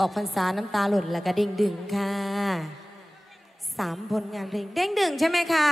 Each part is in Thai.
ออกพรรษาน้ำตาหล่นแล้วก็เด้งดึงค่ะสามผลงานเพลงเด้งดึงใช่ไหมคะ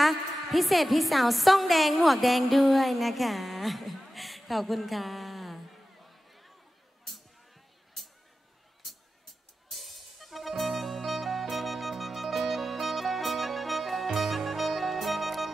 พิเศษพี่สาวซ่องแดงหมวกแดงด้วยนะคะ ขอบคุณค่ะ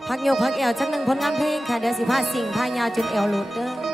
พักโยกพักเอวจักหนึ่งผลงานเพลงค่ะ เดี๋ยวสิพาสิ่งพายาวจนเอวหลุดเด้อ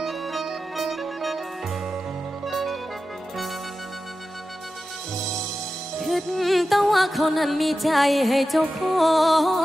เขานั้นมีใจให้เจ้าขอ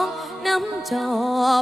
งน้ำจอ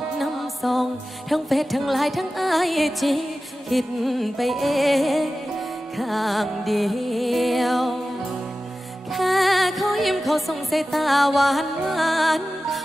บน้ำซอง ทั้งเฟซทั้งไลน์ทั้งไอจีคิดไปเองข้างเดียว แค่เขายิ้มเขาส่งสายตาหวานหวาน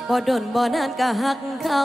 บ่ดนบ่นานก็หักเขา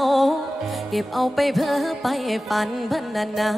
เก็บเอาไปเพ้อไปฝันพันนานา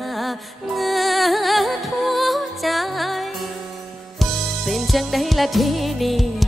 เงือทั่วใจ เป็นจังได้ละที่นี้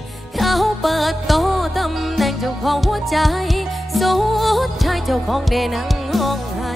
เปิดโตตำแหน่งเจ้าของหัวใจ สุดท้ายเจ้าของได้นั่งห้องให้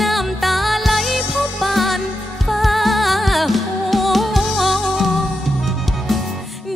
น้ำตาไหลเพราะปานฟ้าหัว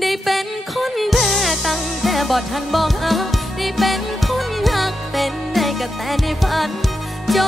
ได้เป็นคนแพ้ตั้งแต่บอดทันบอกฮักได้เป็นคนหักเป็นได้ก็แต่ในฝัน จ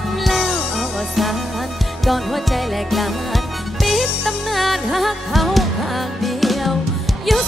บแล้วเอวสานก่อนหัวใจแหลกลาน ปิดตำนานหักเขาข้างเดียว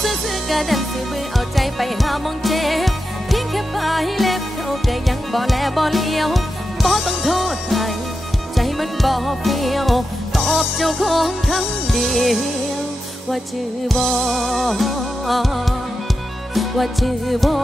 ซื่อๆกระดันซื้อมือเอาใจไปหามองเจ็บเพียงแค่ปลายเล็บเขาก็ยังบ่แลบ่เลี้ยวบ่ต้องโทษใครใจมันบ่เฟียว ตอบเจ้าของคำเดียว ว่าชื่อบอว่าชื่อบอ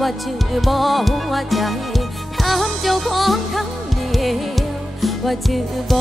ว่าชื่อบอหัวใจถามเจ้าของคำเดียว ว่าชื่อบ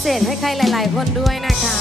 เศษให้ใครหลาย ๆ คนด้วยนะคะ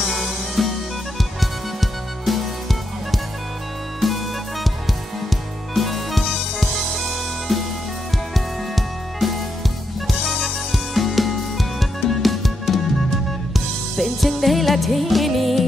เป็นจังได้ละที่นี้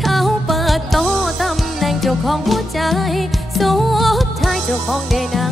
เขาเปิดโตะตำแหน่งเจ้าของหัวใจ สุดท้ายเจ้าของได้นั่ง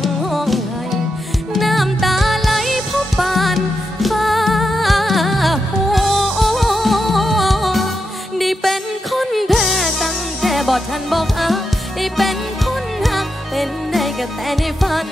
ห้อง แต่บอดทันบอกอักได้เป็นคนหัก เป็นได้ก็แต่ในฝัน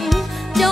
จ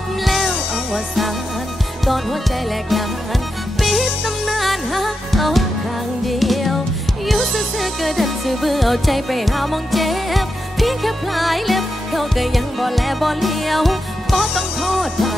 บแล้วอวสานก่อนหัวใจแหลกลานปิดตำนานหักเอาข้างเดียวอยู่ซื่อๆก็ดันซื้อเบื่อเอาใจไปหามองเจ็บเพียงแค่ปลายเล็บเขาก็ยังบ่แลบ่เลี้ยวบ่ต้องโทษใคร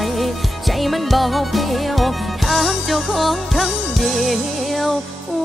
ใจมันบ่เฟียวถามเจ้าของคำเดียวโอ้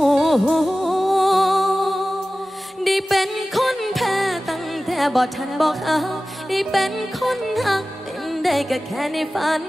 บ่ทันบอกเอาได้เป็นคนหักเป็นได้ก็แค่ในฝัน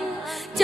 จ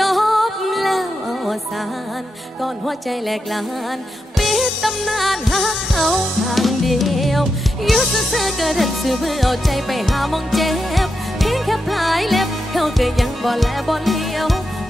บแล้วอวสานก่อนหัวใจแหลกลานปิดตำนานหักเขาข้างเดียวอยู่ซื่อๆก็ดันซื้อเพื่อเอาใจไปหามองเจ็บเพียงแค่ปลายเล็บเขาก็ยังบ่แลบ่เลี้ยว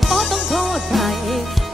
บ่ต้องโทษใคร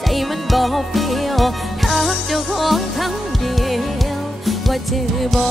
ใจมันบ่เฟียวถามเจ้าของคำเดียว ว่าชื่อบอ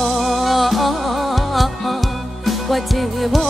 ว่าชื่อบอ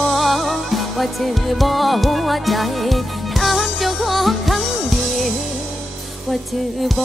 ว่าชื่อบอหัวใจถามเจ้าของคำเดียวว่าชื่อบ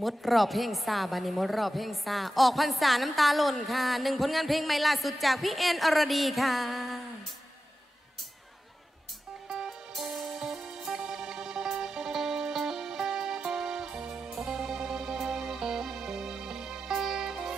มดรอบเพลงซาบานิมดรอบเพลงซาออกพรรษาน้ำตาหล่นค่ะหนึ่งผลงานเพลงใหม่ล่าสุดจากพี่เอ็นอรดีค่ะ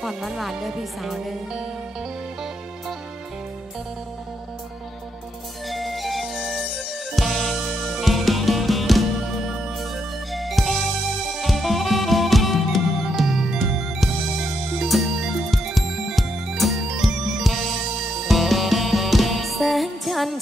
ผ่อนหวานๆเด้อพี่สาวเด้อ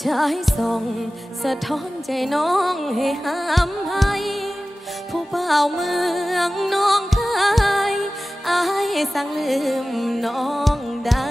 ชายส่อง สะท้อนใจน้องให้ห้ามให้ ผู้เป่าเมืองน้องคายอ้สั่งลืมน้องได้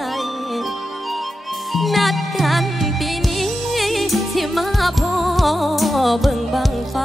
นัดกันปีนี้ที่มาพ่อเบิ่งบังไฟ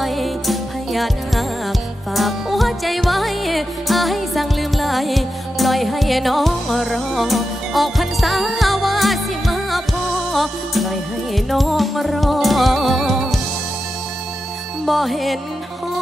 พยานาคฝากหัวใจไว้อ้สั่งลืมไหลปล่อยให้น้อง น้องรอ บ่เห็นฮอ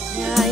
ดใหญ่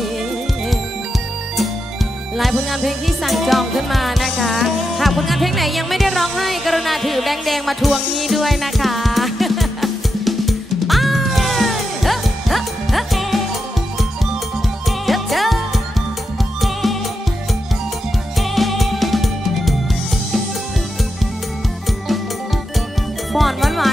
หลายผลงานเพลงที่สั่งจองขึ้นมานะคะ หากผลงานเพลงไหนยังไม่ได้ร้องให้กรุณาถือแบงแดงมาทวงนี้ด้วยนะคะ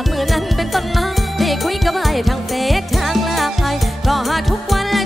จากมื่อนั้นเป็นต้นมาได้คุยกับใอ้ทางเฟซทางไลน์ก็หาทุกวันและ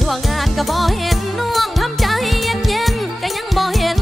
ทั่วงานก็บ่เห็นน้องทำใจเย็นเย็นก็ยังบ่เห็น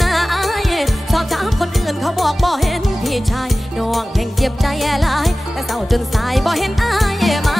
นาอายสอบถามคนอื่นเขาบอกบ่เห็นพี่ชายน้องแห่งเจ็บใจแย่หลาย แต่เศร้าจนสายบ่เห็นอายมา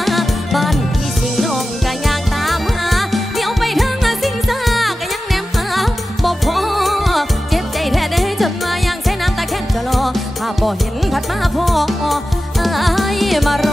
บ้านพี่สิงน้องก็ยังตามหาเดี๋ยวไปทางสิงซาก็ยังแนมหาบ่พอเจ็บใจแท้ได้จนมายังใช้น้ำตาแค้นจะรอถ้าบ่เห็นผัดมาพออายมารอ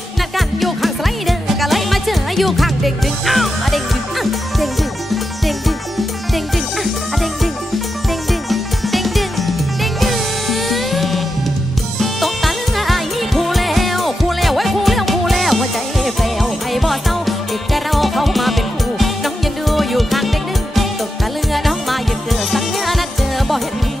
บ่เห็น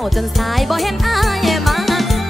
าจนสายบ่เห็นอายมา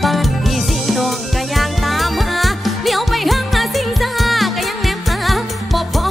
บ้านพี่สิน้องก็ยังตามหาเลี้ยวไปข้างหาสิงซาก็ยังแนมตาบ่พอ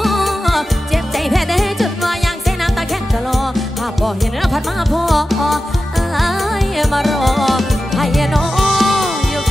เจ็บใจแท้ได้จนว่าย่างเส้น้ำตาแข็งตลอดภาพบ่เห็นพัดมาพออายมารอให้น้องอยู่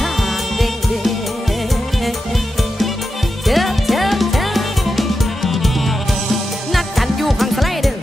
ข้างสไลเดอร์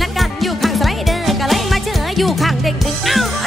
นัดกันอยู่ข้างสไลเดอร์ก็เลยมาเจออยู่ข้างเด็กถึงเอ้า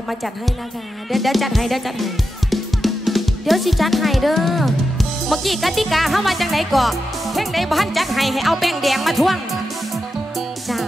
ับมาจัดให้นะคะเดี๋ยวจัดให้เดี๋ยวจัดให้ เดี๋ยวสิจัดให้เด้อ เมื่อกี้กติกาเข้ามาจากไหนก่อแพ่งไหนบ้านจัดให้ให้เอาแป้งแดงมาท่วง จ้า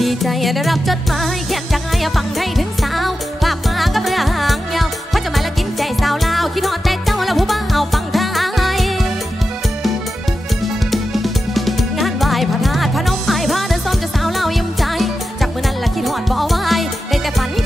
ดีใจได้รับจดหมายแค่จังไงฟังได้ถึง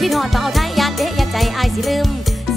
พี่หอดเป่าไทยยานเดะยัใจอายสิลืม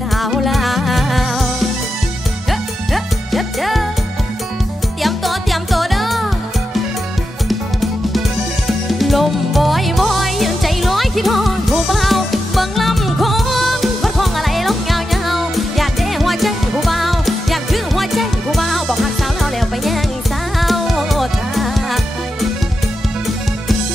สาวลา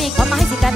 มีความหมายสิกัน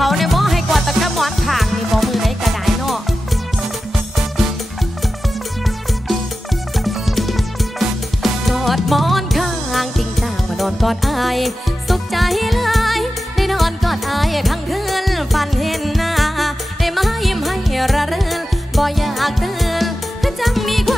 เขาในี่ยบ่ให้กว่าตะกะมอนขางนี่บ่มือไหนกระดายนอะกอดมอนข้างติงต่างมานอนกอดอายสุขใจลายได้นอนกอดอายทั้งคืนฝันเห็นหน้าได้มายิ้มให้ระเรินบ่อยากเตือนคืาจังมีความ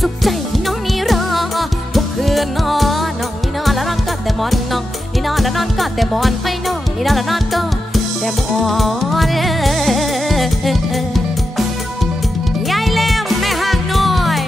สุขใจน้องนี่รอทุกคืนนอนน้องนี่นอนแล้วนอนก็แต่มอนน้องนี่นอนแล้วนอนก็แต่มอนไปน้องนี่นอนแล้วนอนก็แต่มอนยายเลมแม่ห่างน้อย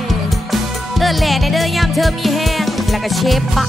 เออแหล่ในเด้อยามเธอมีแหงแล้วก็เชฟปะ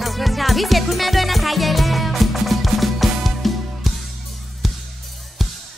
ขอบคุณค่ะพิเศษคุณแม่ด้วยนะคะยายแล้ม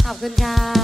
ขอบคุณค่ะ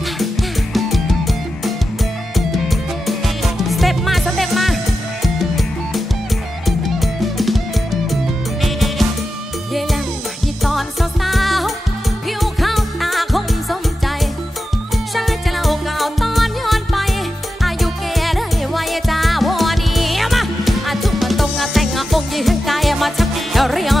a real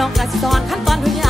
น้องกสิสอนขั้นตอนทุกอย่าง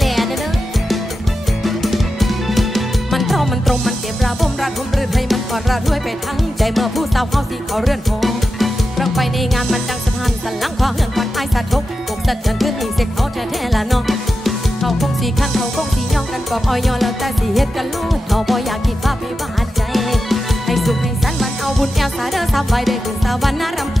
บุญแอลซาเดอสาวไฟเด้อคือสาววันนารัำ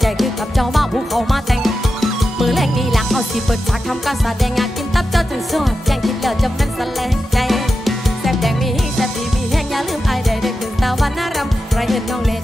ใจคือกับเจ้าบ่าผู้เขามาแต่ง มือแรงนี่หลังเอาสิเปิดฉากทำการแสดงงานกินตับเจ้าถึงสอดแจ้งคิดแล้วจะเป็นสแลงใจแซ่บแดงมีแซ่บดีมีแห้งอย่าลืมไอเด็กถึงตาวันนารำไรเห็นน้องเล่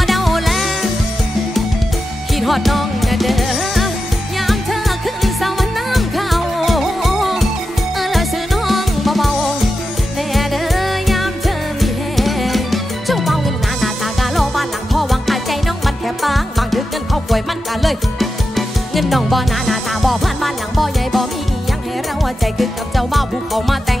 ตาบ่ผ่านบ้านหลังบ่ใหญ่บ่มีอียังให้เราหัวใจคือกับเจ้าบ่าวผู้เขามาแต่ง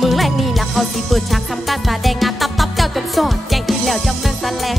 มือแรกนี่ละเขาสิเปิดฉากทำการแสดงงานตับตับเจ้าจนสอดแจ้งที่แล้วจำแม่นแสลง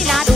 Illuminati.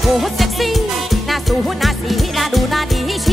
โหเซ็กซี่หน้าสูหน้าสีหน้าดูหน้าดีช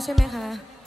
下面喊。